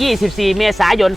24 เมษายน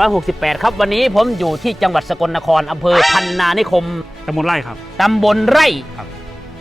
2568 ครับ วันนี้ผมอยู่ที่จังหวัดสกลนครอำเภอพันนานิคมตำบลไร่ครับ ตำบลไร่ครับ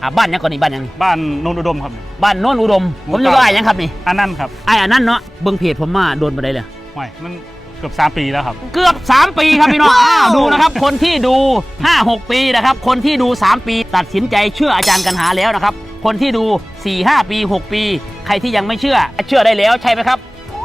อ่าบ้านยังก่อนนี่บ้านยังนี่บ้านโนนอุดมครับ บ้านโน้นอุดม หมู่ผมจะเก้าว่ายังครับนี่อันนั้นครับไอ้อันนั้นเนาะเบิ่งเพจผมมาโดนมาได้เลยไม่มันเกือบสามปีแล้วครับ เกือบ 3 ปีครับพี่น้อง อ้าวดูนะครับ คนที่ดู 5 6 ปีนะครับ คนที่ดู 3 ปีตัดสินใจเชื่ออาจารย์กันหาแล้วนะครับ คนที่ดู 4 5 ปี 6 ปี ใครที่ยังไม่เชื่อ เชื่อได้แล้วใช่ไหมครับ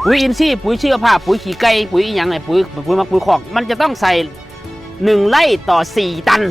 ปุ๋ยอินทรีย์ปุ๋ยชีวภาพปุ๋ยขี้ไก่ปุ๋ยอหย่างไรปุ๋ยปุ๋ยหมักปุ๋ยคอก มันจะต้องใส่1ไร่ต่อ4ตัน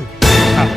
ครับ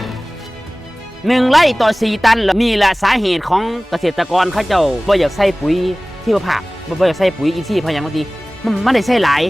หนึ่งไร่ต่อ4ตันแล้วนี่แหละสาเหตุของเกษตรกรเขาเจ้าบ่อยากใส่ปุ๋ยชีวภาพบ่อยากใส่ปุ๋ยอินทรีย์เพราะอย่างบางทีมันไม่ได้ใส่หลาย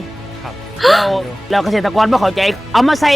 ครับเราเราเกษตรกรไม่เข้าใจ เอามาใส่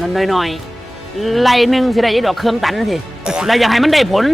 น้อยๆหน่อยๆไรหนึ่งสิได้ยี่ดอกเครื่องตันสิเราอยากให้มันได้ผล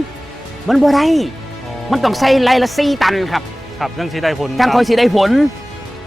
มันบ่ได้ มันต้องใส่ไรละสี่ตันครับ ครับเรื่องที่ได้ผลจังคอยสิได้ผล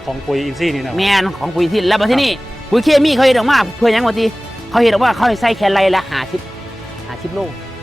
ของปุ๋ยอินทรีย์นี่นะ แมนของปุ๋ยที่แล้วมาที่นี่ปุ๋ยเคมีเขาเห็นออกมาเพื่อหยังบางทีเขาเห็นออกว่าเขาให้ใส่แค่ไรละหาสิบหาสิบโล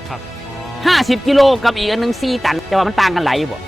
ครับอ๋อห้าสิบกิโลกับอีกอันหนึ่งสี่ตันจะว่ามันต่างกันหลายอยู่บ่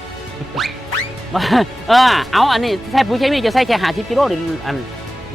เออเอาอันนี้ใส่ปุ๋ยเคมีจะใส่แค่หาสิบกิโลหรืออัน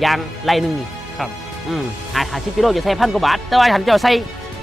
ยางไรหนึ่งนี่ครับ อืมหาหาสิบกิโลจะใส่พันกว่าบาทแต่ว่าฉันเจ้าใส่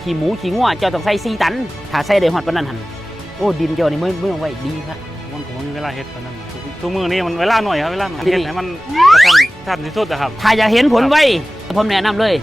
ขี้หมูขี้งัวเจ้าต้องใส่สี่ตันถ้าใส่ได้ฮอดปานนั้นหันโอ้ดินเจ้านี่ไม่ไม่เอาไว้ดีครับ มันผมมีเวลาเฮ็ดตอนนั้นทุกมือนี่มันเวลาหน่อยครับเวลาหน่อยที่นี่เฮ็ดให้มันกระชั้นทันที่สุดนะครับ ถ้าอยากเห็นผลไวผมแนะนำเลย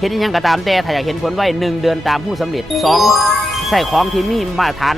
เห็นอิหยังก็ตามแต่ถ้าอยากเห็นผลไวหนึ่งเดือนตามผู้สำเร็จสองใส่ของที่มีมาตรฐาน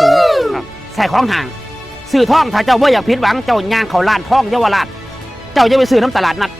สูงครับ ใส่ของห่างซื้อท่องถ้าเจ้าว่าอยากผิดหวังเจ้าย่างเขาล้านท่องเยาวราชเจ้าจะไปซื้อน้ำตลาดนัด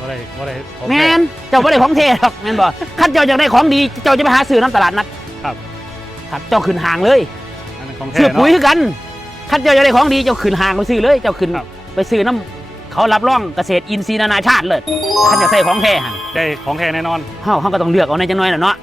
ว่าได้ว่าได้ของแมท้นเจ้าไม่ได้ของเทหรอกแมนบอกขั้นเจ้าอยากได้ของดีเจ้าจะไปหาซื้อน้ำตลาดนัดครับ ครับเจ้าขึ้นห่างเลยอันนั้นของแท้ซื้อเนาะปุ๋ยคือกัน ขั้นเจ้าอยากได้ของดีเจ้าขึ้นห่างไปซื้อเลย เจ้าขึ้นครับไปซื้อน้ำเขารับรองเกษตรอินทรีย์นานาชาติเลยขั้นจะใส่ของแท้ห่างได้ของแท้แน่นอนเฮาเขาก็ต้องเลือกเอาในจังน้อยน่ะเนาะ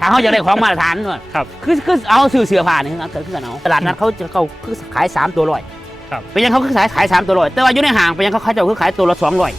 ถ้าเขาอยากได้ของมาตรฐานเนาะครับคือคือเอาซื้อเสื้อผ้านี่คือคือกันเอาตลาดนัดเขาจะเขาคือขายสามตัวร้อยครับเป็นยังเขาคือขายขายสามตัวร้อยแต่ว่าอยู่ในห้างเป็นยังเขาขายเจ้าคือขายตัวละสองร้อย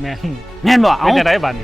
แม่นแม่นบ่เอาเป็นจะได้บัตร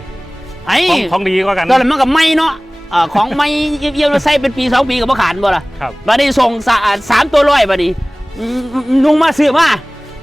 ไอ้ของของดีกว่ากันตอนนั้นมันก็ไม่เนาะเอ่อของไม่เยี่ยมๆแล้วใส่เป็นปีสองปีกับบ่ขานบ่ล่ะครับ บัดนี้ส่งสะอาดสามตัวร้อยบัดนี้อืมนุ่งมาซื้อมา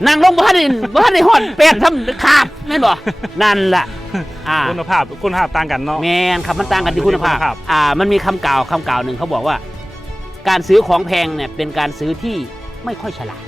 นั่งลงบ้านนี่บ้านในห้อนเป็ดทำขาบแม่นบ่นั่นล่ะอ่า คุณภาพคุณภาพต่างกันเนาะ แมนครับมันต่างกันที่คุณภาพคุณภาพอ่า มันมีคำกล่าวคำกล่าวหนึ่งเขาบอกว่า การซื้อของแพงเนี่ยเป็นการซื้อที่ไม่ค่อยฉลาด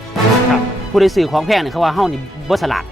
ครับผู้ใดซื้อของแพงเนี่ยเขาว่าเฮานี่บ่ฉลาด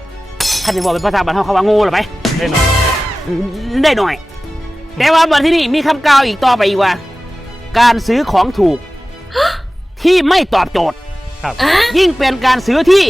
ท่านจะบอกเป็นภาษาบ้านเฮาเขาว่าโง่หรือไป ได้หน่อยได้หน่อย แต่ว่าบัดที่นี่มีคำกล่าวอีกต่อไปอีกว่า การซื้อของถูก ที่ไม่ตอบโจทย์ ครับยิ่งเป็นการซื้อที่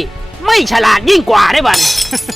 ไม่ฉลาดยิ่งกว่าได้บัด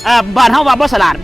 อ่าบ้านเฮาว่าบ่ฉลาด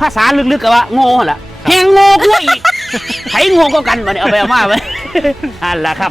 ภาษาลึกๆก็ว่าโง่หั่นล่ะแฮงโง่กว่าอีกไผโง่ก็กันบัดนี้เอาไปเอามาไปอันล่ะครับ